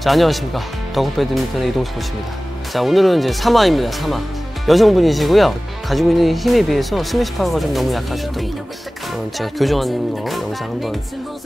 자, 안녕하십니까. 더국 배드민턴의 이동수 코치입니다. 자, 오늘은 이제 3화입니다. 3화. 여성분이시고요. 가지고 있는 힘에 비해서 스매시 파워가 좀 너무 약하셨던 분. 어, 제가 교정한 거 영상 한번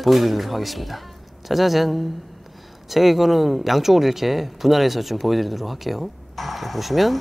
보여드리도록 하겠습니다. 짜자잔. 제가 이거는 양쪽으로 이렇게 분할해서 좀 보여드리도록 할게요. 이렇게 보시면,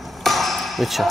그렇죠.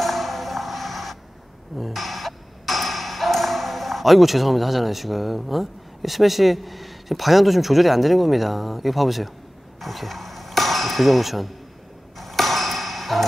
음. 아이고, 죄송합니다. 하잖아요, 지금. 어? 이 스매시 방향도 좀 조절이 안 되는 겁니다. 이거 봐보세요. 이렇게. 교정션. 아.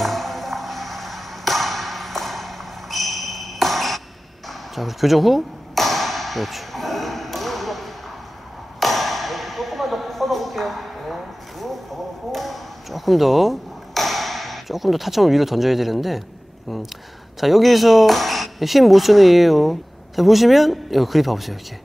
자, 교정 후. 그렇죠. 조금만 더 뻗어볼게요. 조금 더, 조금 더 타점을 위로 던져야 되는데, 음. 자, 여기서 힘 못 쓰는 이유. 자, 보시면, 여기 그립 봐보세요, 이렇게.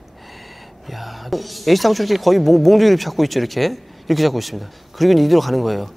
야, 에이스 상추 이렇게 거의 몽, 그립 잡고 있죠, 이렇게. 이렇게 잡고 있습니다. 그리고 이대로 가는 거예요.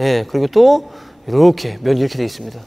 예, 그리고 또, 이렇게, 면 이렇게 돼 있습니다.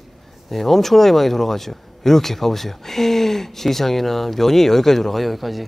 네, 엄청나게 많이 돌아가죠. 이렇게 봐보세요. 시상이나 면이 여기까지 돌아가요, 여기까지.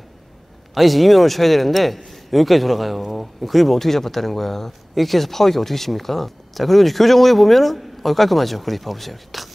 아니지, 이면을 쳐야 되는데, 여기까지 돌아가요. 그립을 어떻게 잡았다는 거야. 이렇게 해서 파워 이렇게 어떻게 칩니까? 자, 그리고 이제 교정 후에 보면은, 어, 깔끔하죠. 그립 봐보세요. 이렇게 탁.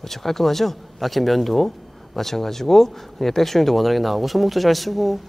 그렇죠. 깔끔하죠? 라켓 면도 마찬가지고, 백스윙도 원활하게 나오고, 손목도 잘 쓰고,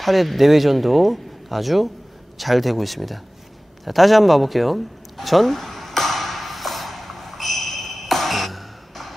팔의 내외전도 아주 잘 되고 있습니다. 자, 다시 한번 봐볼게요. 전.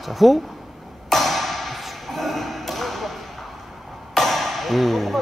자, 후. 음.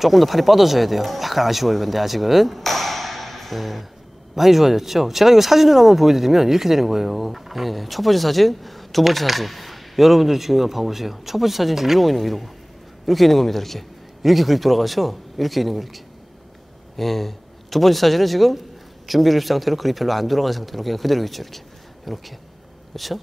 조금 더 팔이 뻗어져야 돼요. 약간 아쉬워요, 근데 아직은. 예. 많이 좋아졌죠? 제가 이거 사진으로 한번 보여드리면 이렇게 되는 거예요. 예. 첫 번째 사진, 두 번째 사진. 여러분들 지금 봐보세요. 첫 번째 사진 지금 이러고 있는 거, 이러고. 이렇게 있는 겁니다, 이렇게. 이렇게 그립 돌아가죠? 이렇게 있는 거, 이렇게. 예. 두 번째 사진은 지금 준비 그립 상태로 그립 별로 안 돌아간 상태로 그냥 그대로 있죠, 이렇게. 이렇게. 그렇죠?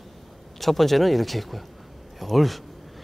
첫 번째는 이렇게 있고요. 야, 얼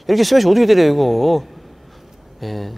이렇게 스매시 어떻게 때려요, 이거? 예.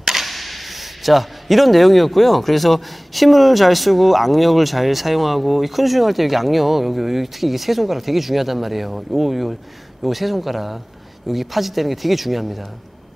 자, 이런 내용이었고요. 그래서 힘을 잘 쓰고 악력을 잘 사용하고 이 큰 스윙 할 때 여기 악력, 여기, 여기 특히 이게 세 손가락 되게 중요하단 말이에요. 요, 요, 요 세 손가락. 여기 파지 떼는 게 되게 중요합니다.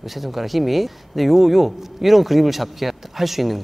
요 세 손가락 힘이. 근데 요, 요, 이런 그립을 잡게 할 수 있는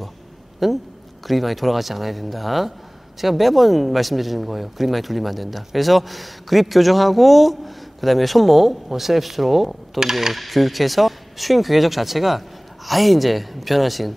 거는 그립이 많이 돌아가지 않아야 된다. 제가 매번 말씀드리는 거예요. 그립 많이 돌리면 안 된다. 그래서 그립 교정하고, 그 다음에 손목, 어, 스냅으로 또 이제 교육해서 스윙 궤적 자체가 아예 이제 변하신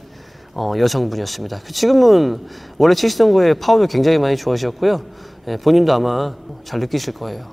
어, 여성분이었습니다. 지금은 원래 치시던 거에 파워도 굉장히 많이 좋아지셨고요. 예, 본인도 아마 잘 느끼실 거예요.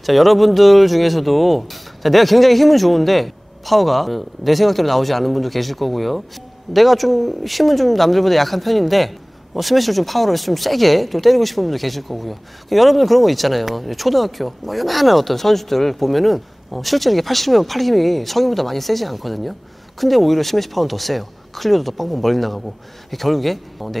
자, 여러분들 중에서도 자, 내가 굉장히 힘은 좋은데 파워가 어, 내 생각대로 나오지 않는 분도 계실 거고요. 내가 좀 힘은 좀 남들보다 약한 편인데 어, 스매시를 좀 파워를 좀 세게 또 때리고 싶은 분도 계실 거고요. 여러분들 그런 거 있잖아요. 초등학교 뭐 요만한 어떤 선수들 보면은 어, 실제로 이게 80이면 팔 힘이 성인보다 많이 세지 않거든요. 근데 오히려 스매시 파워는 더 세요. 클리어도 더 빵빵 멀리 나가고 결국에 어, 내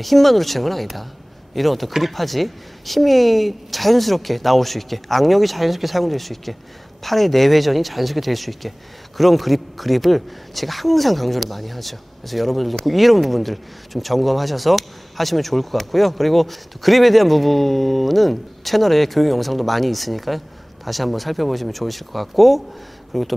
힘만으로 치는 건 아니다. 이런 어떤 그립 파지 힘이 자연스럽게 나올 수 있게 악력이 자연스럽게 사용될 수 있게 팔의 내회전이 자연스럽게 될 수 있게 그런 그립, 그립을 제가 항상 강조를 많이 하죠. 그래서 여러분들도 그 이런 부분들 좀 점검하셔서 하시면 좋을 것 같고요. 그리고 또 그립에 대한 부분은 채널에 교육 영상도 많이 있으니까요. 다시 한번 살펴보시면 좋으실 것 같고 그리고 또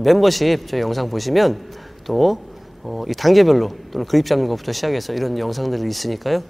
멤버십 저희 영상 보시면 또 어, 이 단계별로 또는 그립 잡는 것부터 시작해서 이런 영상들이 있으니까요.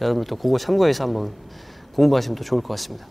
여러분 또 그거 참고해서 한번 공부하시면 또 좋을 것 같습니다.